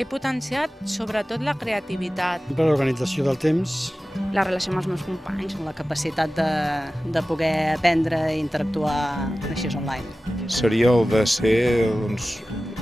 he potenciat sobretot la creativitat. L'organització del temps, la relació amb els meus companys, la capacitat de, de poder aprendre i interactuar així online. Seria el de ser doncs,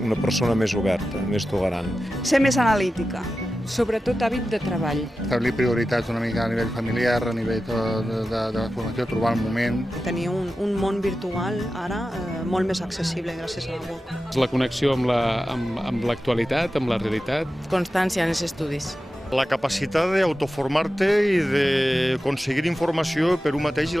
una persona més oberta, més tolerant. Ser més analítica. Sobretot hàbit de treball. Establir prioritats una mica a nivell familiar, a nivell de, de, de, de la formació, trobar el moment. Tenir un, un món virtual ara eh, molt més accessible gràcies a la web. La connexió amb l'actualitat, amb, amb la realitat. Constància en els estudis. La capacitat d'autoformar-te i d'aconseguir informació per un mateix i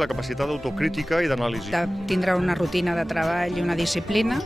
la capacitat d'autocrítica i d'anàlisi. De tindre una rutina de treball i una disciplina,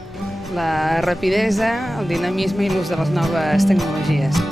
la rapidesa, el dinamisme i l'ús de les noves tecnologies.